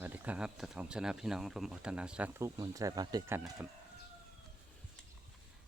สวัสดีครับตะทองชนะพี่น้องรวมอัตนาสาธุมนใจบาด้วยกันนะครับ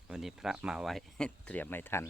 วันนี้พระมาไว้ เตรียมไม่ทัน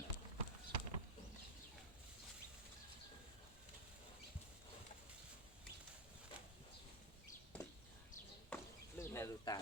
ลื่นในรูตัง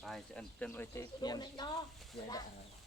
ไปจะอันเตือนไว้เต้เงียนเยอะได้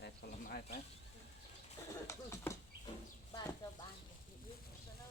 แต่ผลไม้ไปบ้านเจ้าบ้านเสนอ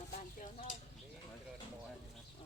อบ้านเจ้าเนาะโ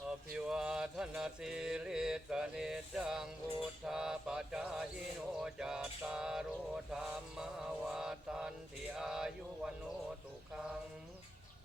อ้ อ ภิวาทนาสิริสนิจังบุทธาปจายโนจัตตารโอธรรมวาทันติอายุวันโนตุขัง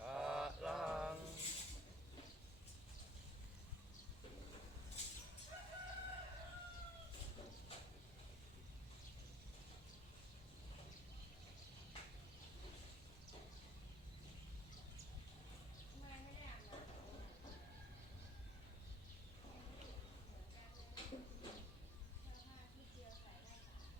ภาลัง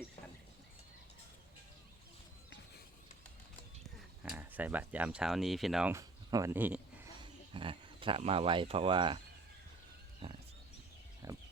ไม่ทันอ่าใส่บาตรยามเช้านี้พี่น้อง วันนี้พระมาไวเพราะว่า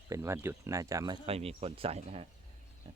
เป็นวันหยุดน่าจะไม่ค่อยมีคนใส่นะฮะ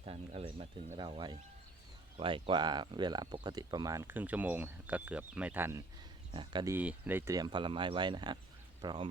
ท่านก็เลยมาถึงเราไวไวกว่าเวลาปกติประมาณครึ่งชั่วโมง ก็เกือบไม่ทันก็ดีได้เตรียมผลไม้ไว้นะฮะพร้อม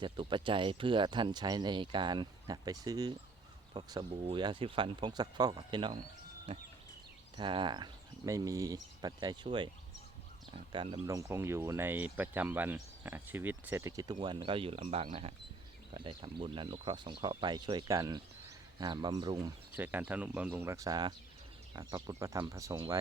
จะตุปัจจัยเพื่อท่านใช้ในการไปซื้อพวกสบู่ยาสีฟันผงซักฟอกพี่น้องถ้าไม่มีปัจจัยช่วย การดำรงคงอยู่ในประจำวันชีวิตเศรษฐกิจทุกวันก็อยู่ลำบากนะฮะก็ได้ทำบุญอนุเคราะห์สงเคราะห์ไปช่วยกันบำรุง ช่วยกันทนุบำรุงรักษาพระพุทธพระธรรมพระสงฆ์ไว้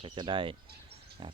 ก็จะได้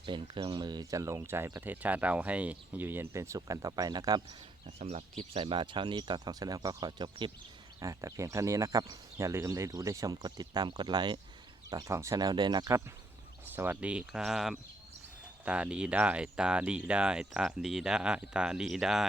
เป็นเครื่องมือจันลงใจประเทศชาติเราให้อยู่เย็นเป็นสุขกันต่อไปนะครับสำหรับคลิปใส่บาตรเช้านี้ต่อทองแสดงก็ขอจบคลิปแต่เพียงเท่านี้นะครับ อย่าลืมได้ดูได้ชมกดติดตามกดไลค์ต่อทองชาแนลด้วยนะครับ สวัสดีครับ ตาดีได้ ตาดีได้ ตาดีได้ ตาดีได้